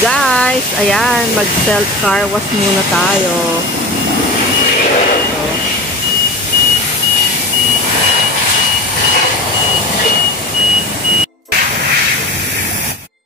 guys, ayan, mag self car wash muna tayo.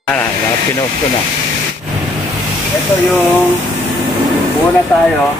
Ah, pinost ko na. Ito yung muna tayo.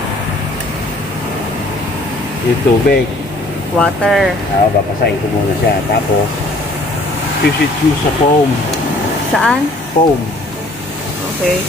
Yung tubig. Water. Ah, babasahin ko muna siya. Tapos, you should use a foam. Saan? Foam. Okay.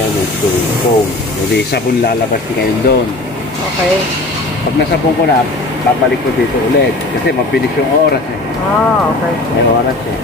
Yan yung tubig. Foam. Hindi sabon lalabas din ngayon doon. Okay. Pag nasabon ko na, babalik ko dito ulit. Kasi mabilis yung oras eh. Ah, okay. May oras eh.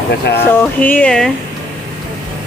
Hanggang sa... So here,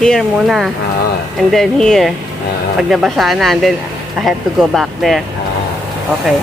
here muna. ah, And then here. ah, Pag nabasa na, and then I have to go back there. ah. Okay.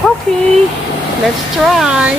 Okay. Let's try.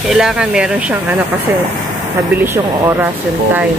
Kailangan meron siyang ano kasi mabilis yung oras and Foam time.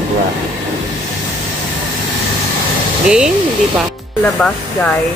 Game? Hindi pa. Labas, guys.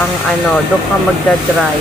Ang ano, doon ka magda-dry.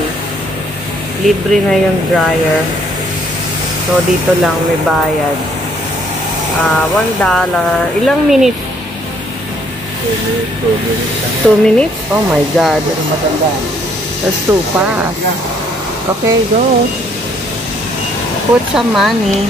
Libre na yung dryer. So, dito lang may bayad. Ah, one dollar. Ilang minutes? Two minutes, two minutes? Oh my God. That's too fast. Okay, go. Put some money.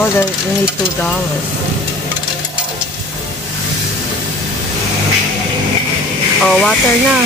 Oh, there, you need two dollars. Oh, water na.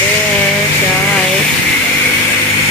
There, guys.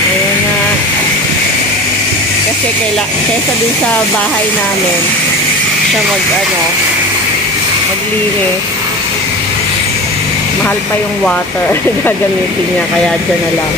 Ayan na. Kasi kaila, kesa dun sa bahay namin, siya mag, ano, maglinis. Mahal pa yung water. Gagamitin niya, kaya dyan na lang.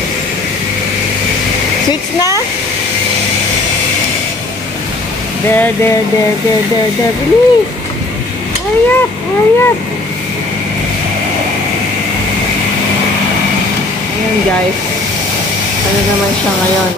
Switch na? There, there, there, there, there, there. Bilis! Hurry up! Hurry up! Ayan guys. Ano naman siya ngayon?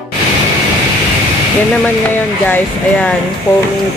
Yan naman ngayon guys. Ayan. Foaming,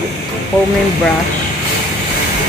foaming brush.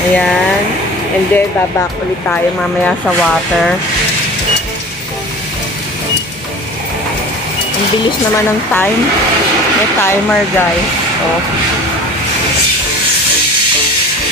Ayan. And then, babak ulit tayo mamaya sa water. Ang bilis naman ng time. May timer guys. Oh.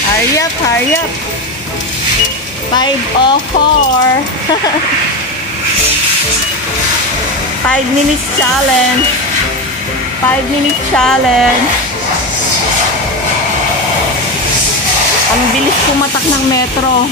Hurry up, hurry up. 504. 5 minutes challenge. 5 minutes challenge. Ang bilis pumatak ng metro.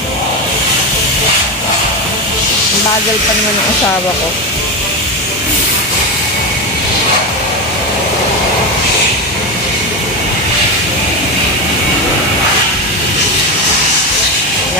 Ang bagal pa naman ng asawa ko.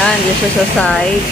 Yan, dito siya sa side.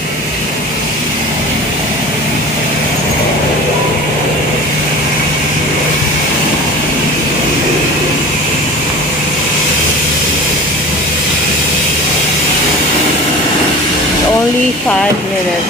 Only 5 minutes.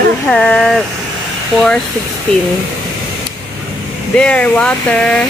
We have 416. There, water.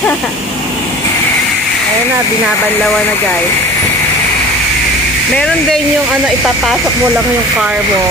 Ayun na, binabanlawan na guys. Meron din yung ano, ipapasok mo lang yung car mo.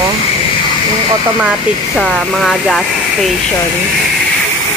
Yung automatic sa mga gas station.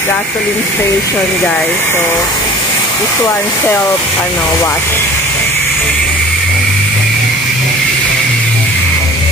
Gasoline station guys. So, this one self, ano, wash.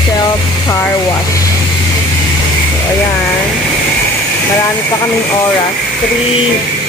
Self car wash. So, ayan. Marami pa kaming oras. 3,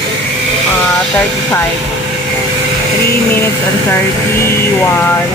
uh, 35. 3 minutes and 31.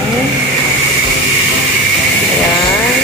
Ayan.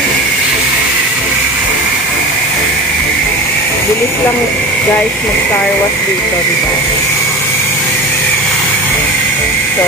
Bilis lang guys mag-car wash dito, diba? So,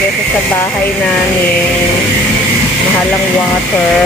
kesa sa bahay namin, mahalang water.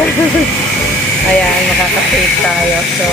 Ayan, makaka-save tayo. So,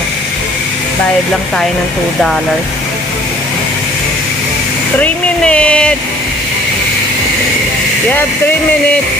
bayad lang tayo ng $2. 3 minutes! You have 3 minutes.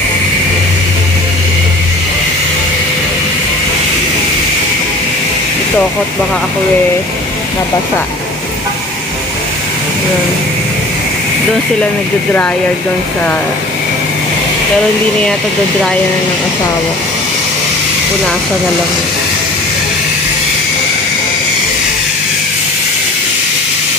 Ito, kot baka ako eh, nabasa. Yun. Doon sila nag-dryer doon sa Pero hindi na yata dadrayan na ng asawa. Punasan na lang.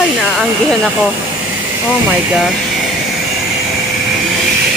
Ay, naaanggihan ako. Oh my gosh.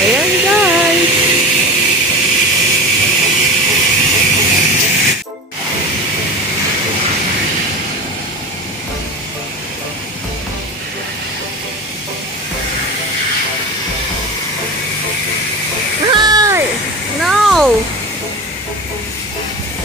Ayan guys. Hi! No!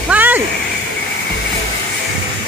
Man!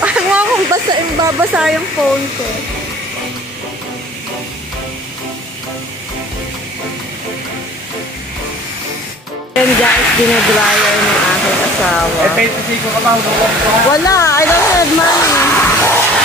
Huwag akong basa, babasa yung phone ko. Yan guys, dinadryer ng aking asawa. Eh, pay to ko ka ha? Wala, I don't have money.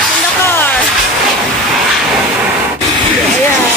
In the car. Ayan.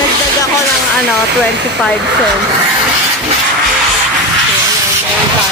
Dagdag ako ng ano, 25 cents. So,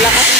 ayan,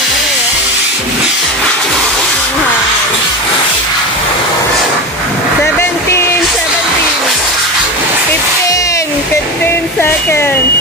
seconds.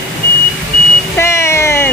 Ten.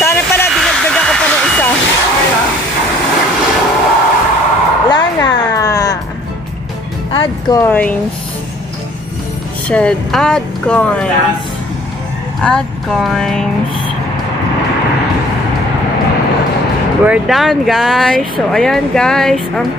Sana pala, dinagdagan ko pa ng isa. Wala na. Add coins. Said, add coins. Add coins. We're done, guys. So, ayan, guys, ang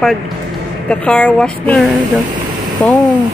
pag-car wash dito. Foam.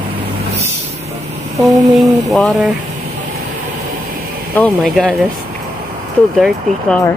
Foaming water. Oh my God, that's too dirty car.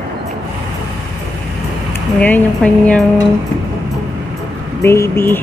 Ayan yung kanyang baby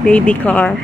baby car.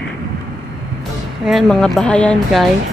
Ayan, mga bahayan, guys.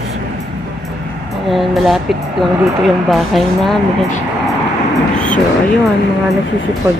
Ayan, malapit lang dito yung bahay namin. So, ayun, mga nasisipag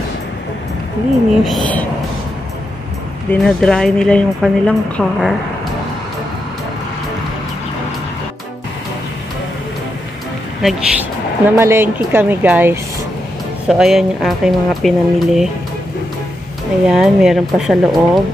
linis. Dinadry nila yung kanilang car. Nag namalengke kami, guys. So, ayan yung aking mga pinamili. Ayan, meron pa sa loob.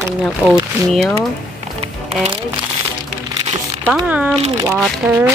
Kanyang oatmeal, eggs, spam, water,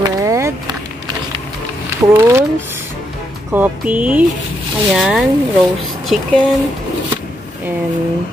bread, prunes, coffee, ayan, roast chicken, and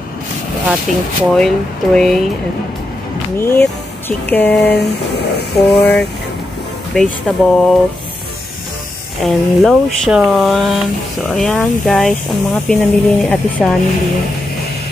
ating foil tray, and meat, chicken, pork, vegetables, and lotion. So, ayan guys, ang mga pinamili ni Ate Sandy.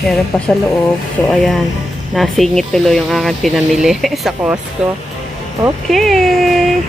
Meron pa sa loob. So, ayan. Nasingit tuloy yung aking pinamili sa Costco. Okay.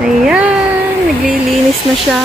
Ayan. Naglilinis na siya.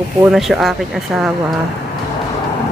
Nagpupo na siya aking asawa.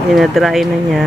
Dinadry na niya.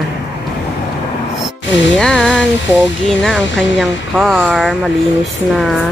Ayan. Pogi na ang kanyang car. Malinis na.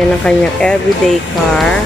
Yan ang kanyang everyday car.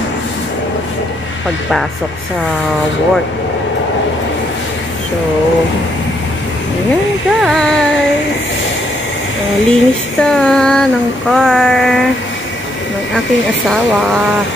Pagpasok sa work. So, ayan guys. Ang linis na ng car ng aking asawa.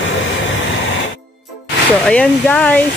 So, ayan guys.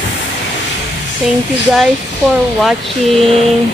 Thank you guys for watching.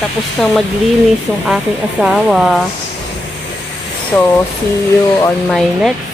Tapos na maglinis yung aking asawa. So, see you on my next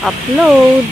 upload.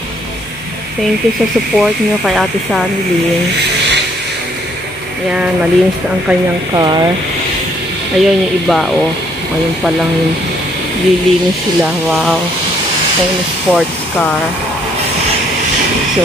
Thank you sa support nyo kay Ate Sanilin. Yan, malinis na ang kanyang car. Ayun yung iba, oh. Ayun pa lang lilinis sila. Wow. Ayun sports car. So,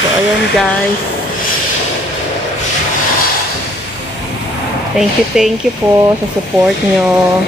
so ayun guys. Thank you, thank you po sa support nyo.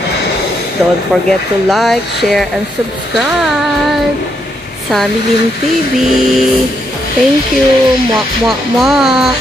Don't forget to like, share, and subscribe. Sammy Lin TV. Thank you. Mwah, mwah, mwah.